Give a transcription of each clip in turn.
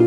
สวั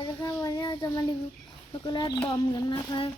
สดีครับวันนี้เราจะมารีวิวช็อกโกแลตบอมกันนะครับ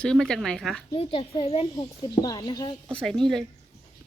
ซื้อมาจากไหนคะนี่จากเซเว่นหกสิบบาทนะครับเอาใส่นี่เลย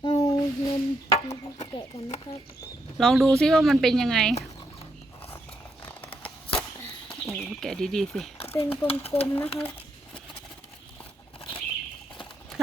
เอานมแกะกันนะครับลองดูซิว่ามันเป็นยังไงโอ้แกะดีๆสิเป็นกลมๆนะครับ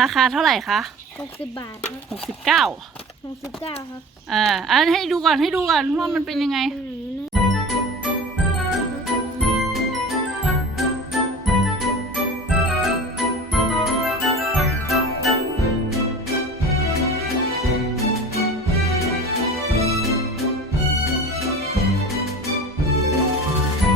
ราคาเท่าไหร่คะ หกสิบบาทครับหกสิบเก้าหกสิบเก้าครับ อ่าอันให้ดูก่อนให้ดูก่อนว่ามันเป็นยังไง อืม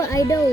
อร์ไอดอล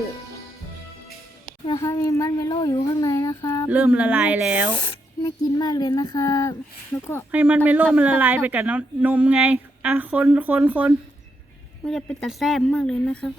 นะคะมีมัดเมโล่อยู่ข้างในนะครับเริ่มละลายแล้ว น่ากินมากเลยนะครับแล้วก็ให้มันเมโลมันละลายไปกับน้ำนมไง อะคนคนคนมันจะเป็นตาแซ่บมากเลยนะครับ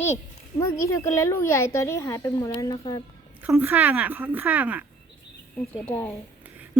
นี่เมื่อกี้ช็อกโกแลตลูกใหญ่ตัวที่หายไปหมดแล้วนะครับข้างๆอะ ข้างๆอะมันเสียดาย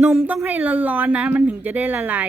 นมต้องให้ร้อนๆนะ มันถึงจะได้ละลาย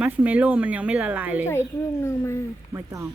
มัชเมโลมันยังไม่ละลายเลย ใส่อีกลูกหนึงมา ไม่ต้อง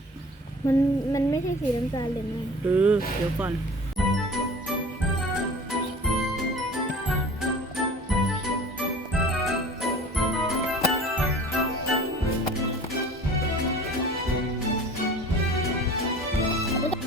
มันมันไม่ใช่สีน้ำตาลเลยนะเออเดี๋ยวก่อน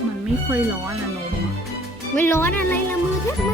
มันไม่ค่อยร้อนอะนมอะไม่ร้อนอะไรละมือแทบไหม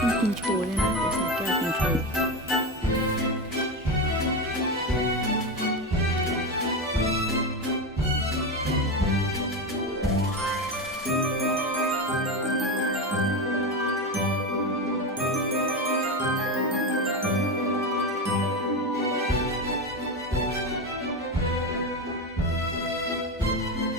ต้องกินโชว์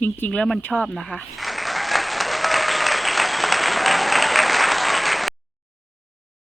จริงๆแล้วมันชอบนะคะ